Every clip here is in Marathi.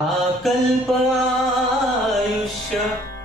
आकल्प आयुष्य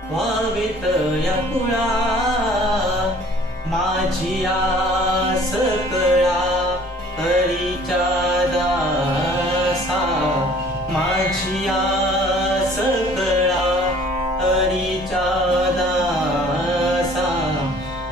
व्हावेत या कुळा माझी आस कळा हरीच्या दासा. माझी आस कळा हरीच्या दासा.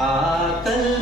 आकल्प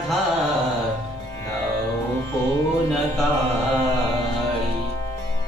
बाधा नको नकाळी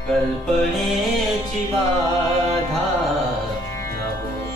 कल्पनेची बाधा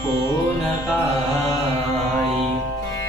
कोण नकाळी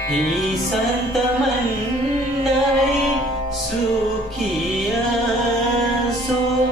ही संत मंडळी सुखी असो.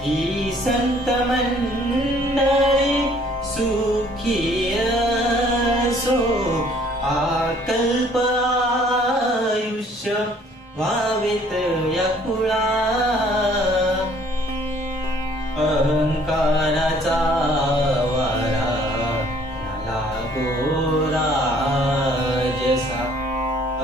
ही संत मंडळी सुखी असो. आकल्प मला गोराजसा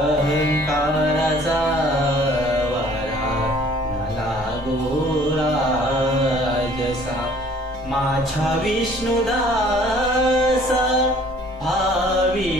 अहंकाराचा वारा मला गोराजसा माझ्या विष्णुदासा भाविकासी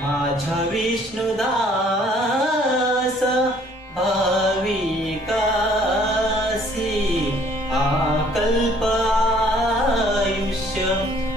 माझ्या विष्णुदास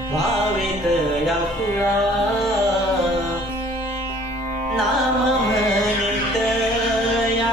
आयुष्य व्हावेत या कुळा नाम म्हणतया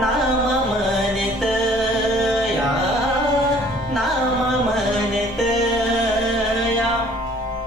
नाम म्हणतया नाम म्हणतया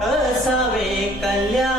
असावे कल्याण।